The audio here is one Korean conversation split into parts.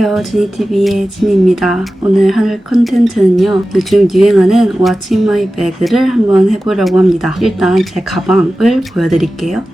안녕하세요. 지니TV의 진입니다. 오늘 할 컨텐츠는요. 요즘 유행하는 What's in my bag를 한번 해보려고 합니다. 일단 제 가방을 보여드릴게요.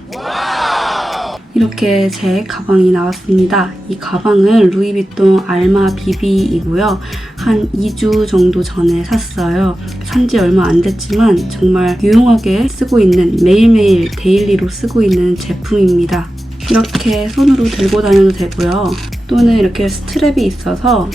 이렇게 제 가방이 나왔습니다. 이 가방은 루이비통 알마 비비이고요. 한 2주 정도 전에 샀어요. 산지 얼마 안 됐지만 정말 유용하게 쓰고 있는 매일매일 데일리로 쓰고 있는 제품입니다. 이렇게 손으로 들고 다녀도 되고요. 또는 이렇게 스트랩이 있어서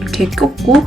이렇게 꽂고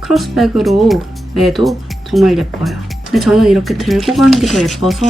크로스백으로 매도 정말 예뻐요. 근데 저는 이렇게 들고 가는 게 더 예뻐서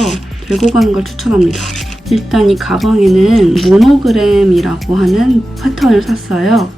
들고 가는 걸 추천합니다. 일단 이 가방에는 모노그램이라고 하는 패턴을 샀어요.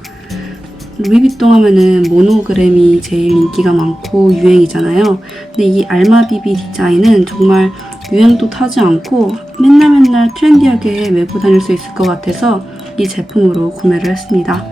루이비통 하면은 모노그램이 제일 인기가 많고 유행이잖아요. 근데 이 알마비비 디자인은 정말 유행도 타지 않고 맨날 맨날 트렌디하게 메고 다닐 수 있을 것 같아서 이 제품으로 구매를 했습니다.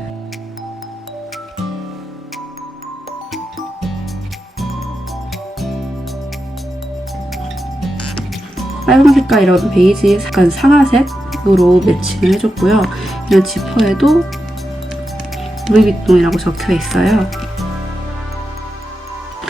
빨간 색깔 이런 베이지 약간 상아색으로 매칭을 해줬고요. 이런 지퍼에도 루이비통이라고 적혀 있어요.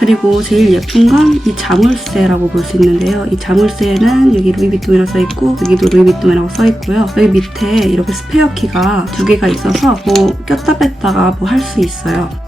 그리고 제일 예쁜 건 이 자물쇠라고 볼 수 있는데요. 이 자물쇠는 여기 루이비통이라고 써있고 여기도 루이비통이라고 써있고요. 여기 밑에 이렇게 스페어 키가 두 개가 있어서 뭐 꼈다 뺐다가 뭐 할 수 있어요.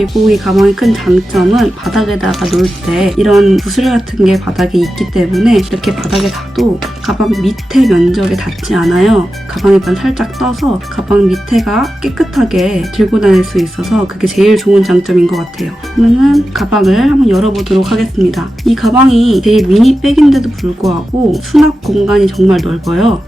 그리고 이 가방의 큰 장점은 바닥에다가 놓을 때 이런 구슬 같은 게 바닥에 있기 때문에 이렇게 바닥에 놔도 가방 밑에 면적에 닿지 않아요. 가방에만 살짝 떠서 가방 밑에가 깨끗하게 들고 다닐 수 있어서 그게 제일 좋은 장점인 것 같아요. 그러면은 가방을 한번 열어보도록 하겠습니다. 이 가방이 제일 미니백인데도 불구하고 수납 공간이 정말 넓어요.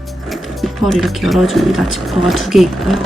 지퍼를 이렇게 열어줍니다. 지퍼가 두 개 있고요.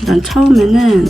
일단 처음에는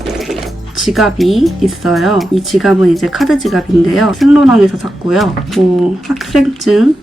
지갑이 있어요. 이 지갑은 이제 카드 지갑인데요. 생로랑에서 샀고요. 뭐 학생증,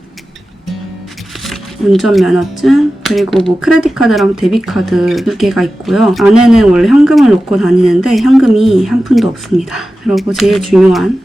운전면허증, 그리고 뭐 크레딧 카드랑 데뷔 카드 두 개가 있고요. 안에는 원래 현금을 넣고 다니는데 현금이 한 푼도 없습니다. 그리고 제일 중요한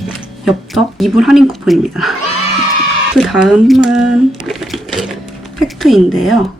엽떡 이불 할인 쿠폰입니다. 그 다음은 팩트인데요.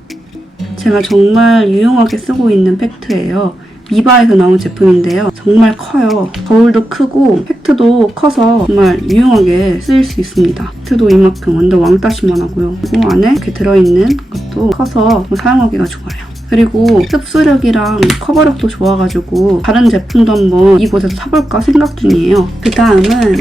제가 정말 유용하게 쓰고 있는 팩트예요. 미바에서 나온 제품인데요. 정말 커요. 거울도 크고 팩트도 커서 정말 유용하게 쓰일 수 있습니다. 팩트도 이만큼 완전 왕따시만 하고요. 그리고 안에 이렇게 들어있는 것도 커서 사용하기가 좋아요. 그리고 흡수력이랑 커버력도 좋아가지고 다른 제품도 한번 이곳에서 사볼까 생각 중이에요. 그 다음은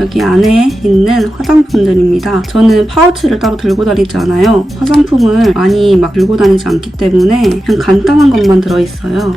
여기 안에 있는 화장품들입니다. 저는 파우치를 따로 들고 다니지 않아요. 화장품을 많이 막 들고 다니지 않기 때문에 그냥 간단한 것만 들어있어요.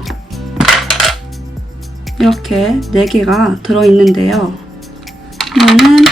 이렇게 4개가 들어있는데요. 하나는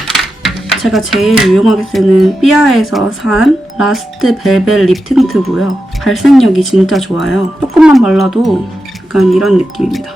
제가 제일 유용하게 쓰는 삐아에서 산 라스트 벨벳 립 틴트고요. 발색력이 진짜 좋아요. 조금만 발라도 약간 이런 느낌입니다.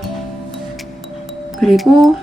그리고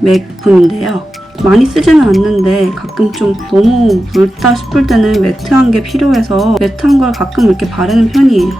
맥품인데요. 많이 쓰지는 않는데 가끔 좀 너무 묽다 싶을 때는 매트한 게 필요해서 매트한 걸 가끔 이렇게 바르는 편이에요.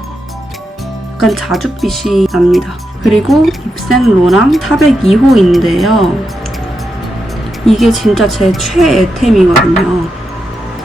약간 자줏빛이 납니다. 그리고 입생 로랑 402호인데요. 이게 진짜 제 최애템이거든요.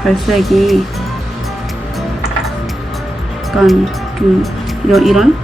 발색이 약간 좀 이런, 이런?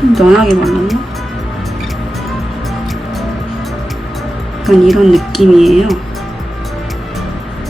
좀 연하게 발랐나? 약간 이런 느낌이에요.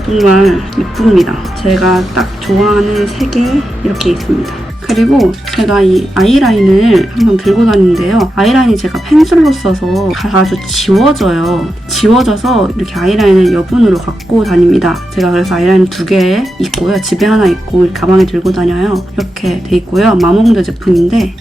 정말 예쁩니다. 제가 딱 좋아하는 색에 이렇게 있습니다. 그리고 제가 이 아이라인을 항상 들고 다니는데요. 아이라인이 제가 펜슬로 써서 아주 지워져요. 지워져서 이렇게 아이라인을 여분으로 갖고 다닙니다. 제가 그래서 아이라인 두 개 있고요. 집에 하나 있고 가방에 들고 다녀요. 이렇게 돼 있고요. 마몽드 제품인데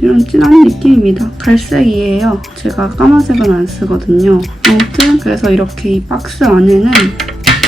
이런 진한 느낌입니다. 갈색이에요. 제가 까만색은 안 쓰거든요. 아무튼 그래서 이렇게 이 박스 안에는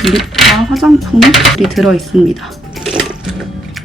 립과 화장품이 들어있습니다.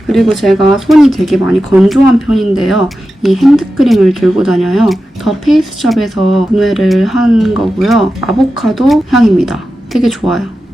그리고 제가 손이 되게 많이 건조한 편인데요. 이 핸드크림을 들고 다녀요. 더 페이스샵에서 구매를 한 거고요. 아보카도 향입니다. 되게 좋아요.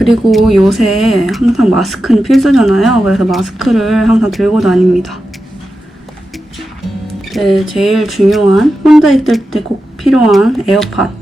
그리고 요새 항상 마스크는 필수잖아요. 그래서 마스크를 항상 들고 다닙니다. 제 제일 중요한 혼자 있을 때 꼭 필요한 에어팟.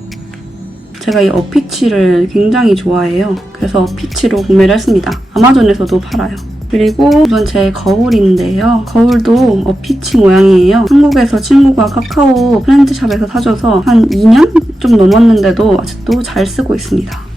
제가 이 어피치를 굉장히 좋아해요. 그래서 어피치로 구매를 했습니다. 아마존에서도 팔아요. 그리고 우선 제 거울인데요. 거울도 어피치 모양이에요. 한국에서 친구가 카카오 프렌드샵에서 사줘서 한 2년 좀 넘었는데도 아직도 잘 쓰고 있습니다.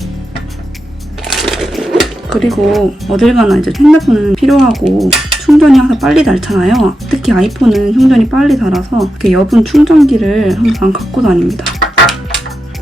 그리고 어딜 가나 이제 핸드폰은 필요하고 충전이 항상 빨리 닳잖아요. 특히 아이폰은 충전이 빨리 닳아서 이렇게 여분 충전기를 항상 갖고 다닙니다.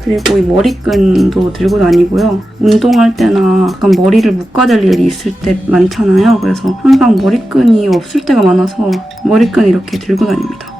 그리고 이 머리끈도 들고 다니고요. 운동할 때나 약간 머리를 묶어댈 일이 있을 때 많잖아요. 그래서 항상 머리끈이 없을 때가 많아서 머리끈 이렇게 들고 다닙니다.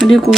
그리고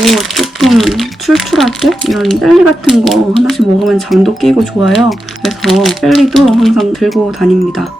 조금 출출할 때 이런 젤리 같은 거 하나씩 먹으면 잠도 깨고 좋아요. 그래서 젤리도 항상 들고 다닙니다.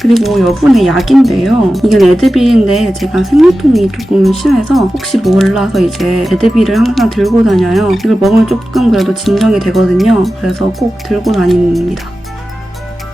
그리고 여분의 약인데요. 이건 에드빌인데 제가 생리통이 조금 심해서 혹시 몰라서 이제 에드빌을 항상 들고 다녀요. 이걸 먹으면 조금 그래도 진정이 되거든요. 그래서 꼭 들고 다닙니다.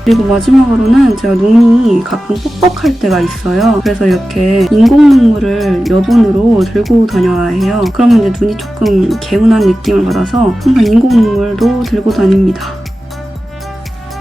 그리고 마지막으로는 제가 눈이 가끔 뻑뻑할 때가 있어요. 그래서 이렇게 인공 눈물을 여분으로 들고 다녀야 해요. 그러면 이제 눈이 조금 개운한 느낌을 받아서 항상 인공 눈물도 들고 다닙니다.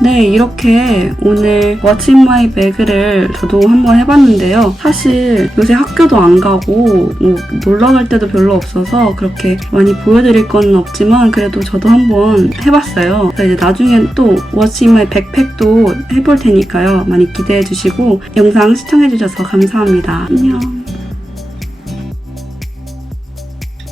네, 이렇게 오늘 in my bag를 저도 한번 해봤는데요. 사실 요새 학교도 안 가고 뭐 놀러 갈 때도 별로 없어서 그렇게 많이 보여드릴 건 없지만 그래도 저도 한번 해봤어요. 이제 나중에 또 in my backpack도 해볼 테니까요. 많이 기대해 주시고 영상 시청해 주셔서 감사합니다. 안녕.